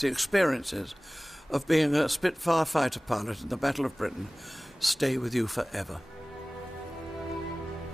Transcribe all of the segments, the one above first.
the experiences of being a Spitfire fighter pilot in the Battle of Britain stay with you forever.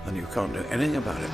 And you can't do anything about it.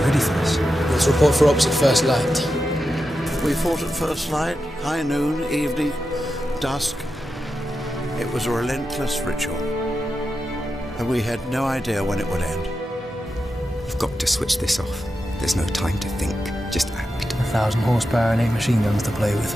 Ready for this? Let's report for ops at first light. We fought at first light, high noon, evening, dusk. It was a relentless ritual. And we had no idea when it would end. You've got to switch this off. There's no time to think. Just act. A thousand horsepower and eight machine guns to play with.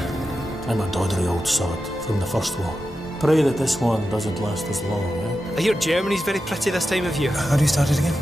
I'm a doddery old sod from the First War. Pray that this one doesn't last as long, eh? I hear Germany's very pretty this time of year. How do you start it again?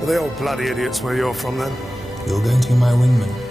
Are they all bloody idiots where you're from then? You're going to be my wingman.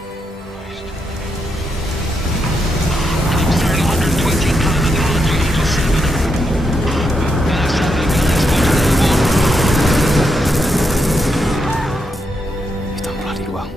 Well.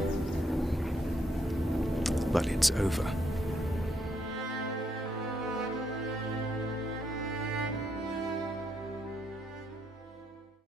But it's over.